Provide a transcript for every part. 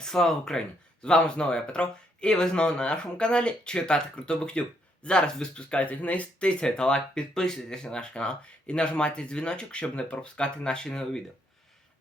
Слава Україні! З вами знову я Петро, і ви знову на нашому каналі Читати Круто Буктюб. Зараз ви спускаєтесь вниз, тисяйте лайк, підписуйтесь на наш канал і нажимайте дзвіночок, щоб не пропускати наші нові відео.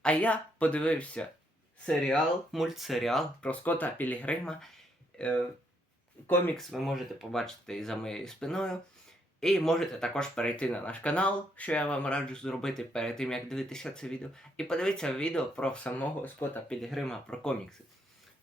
А я подивився серіал, мультсеріал про Скотта Пілігрима. Е, комікс ви можете побачити і за моєю спиною. І можете також перейти на наш канал, що я вам раджу зробити перед тим, як дивитися це відео, і подивитися відео про самого Скотта Пілігрима про комікси.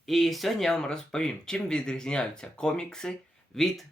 І сьогодні я вам розповім, чим відрізняються комікси від,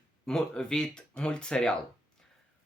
від мультсеріалу.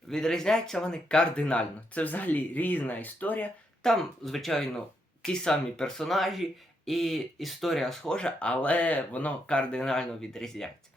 Відрізняються вони кардинально. Це взагалі різна історія. Там, звичайно, ті самі персонажі, і історія схожа, але воно кардинально відрізняється.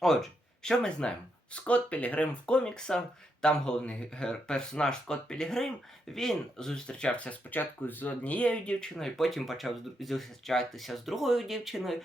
Отже, що ми знаємо? Скотт Пілігрим в коміксах, там головний персонаж Скотт Пілігрим, він зустрічався спочатку з однією дівчиною, потім почав зустрічатися з другою дівчиною,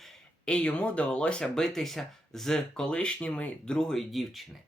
і йому довелося битися з колишніми другої дівчини.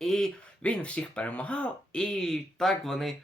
І він всіх перемагав, і так вони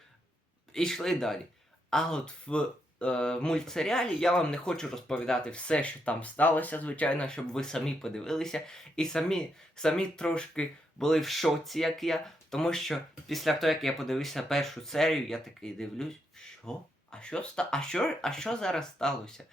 йшли далі. А от в е, мультсеріалі я вам не хочу розповідати все, що там сталося, звичайно, щоб ви самі подивилися і самі, самі трошки були в шоці, як я. Тому що після того, як я подивився першу серію, я такий дивлюсь, що? А що ста... а що, а що зараз сталося?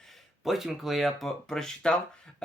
Потім, коли я по- прочитав е,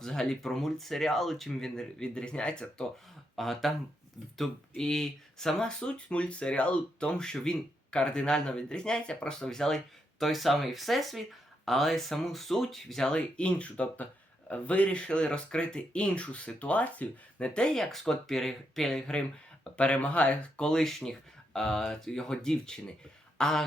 взагалі про мультсеріали, чим він відрізняється, то е, там то, і сама суть мультсеріалу в тому, що він кардинально відрізняється, просто взяли той самий всесвіт, але саму суть взяли іншу. Тобто е, вирішили розкрити іншу ситуацію, не те, як Скотт Пілігрим перемагає колишніх е, його дівчини, а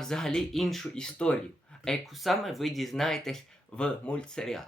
взагалі іншу історію, яку саме ви дізнаєтесь в мультсеріалі.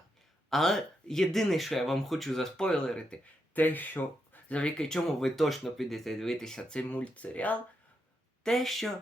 Але єдине, що я вам хочу заспойлерити, те, що завдяки чому ви точно підете дивитися цей мультсеріал, те, що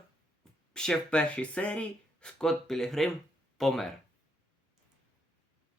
ще в першій серії Скотт Пілігрим помер.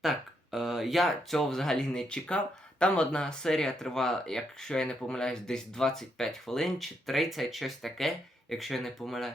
Так, е, я цього взагалі не чекав. Там одна серія тривала, якщо я не помиляюсь, десь 25 хвилин чи 30, щось таке, якщо я не помиляю,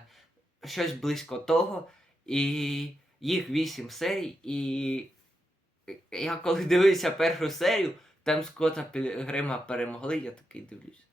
щось близько того. І їх 8 серій. І я коли дивився першу серію, там Скотта Пілігрима перемогли, я такий дивлюсь.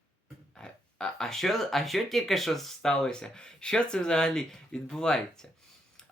А, а, що, а що тільки що сталося? Що це взагалі відбувається?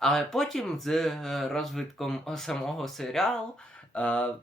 Але потім з е, розвитком самого серіалу е,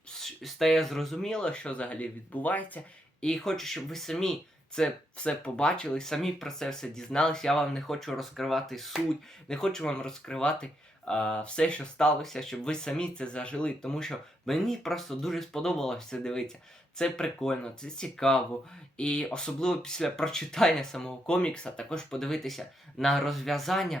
стає зрозуміло, що взагалі відбувається. І хочу, щоб ви самі це все побачили, самі про це все дізналися. Я вам не хочу розкривати суть, не хочу вам розкривати е, все, що сталося, щоб ви самі це зажили. Тому що мені просто дуже сподобалося дивитися. Це прикольно, це цікаво. І особливо після прочитання самого комікса також подивитися на розв'язання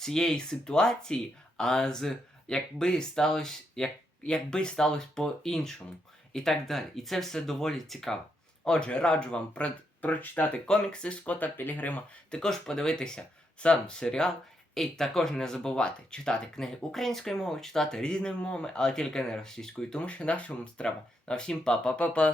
цієї ситуації, а з якби сталося, як, якби сталося по-іншому, і так далі. І це все доволі цікаво. Отже, раджу вам про, прочитати комікси Скотта Пілігрима, також подивитися сам серіал, і також не забувати читати книги українською мовою, читати різними мовами, але тільки не російською, тому що нашому треба. На всім па-па-па-па.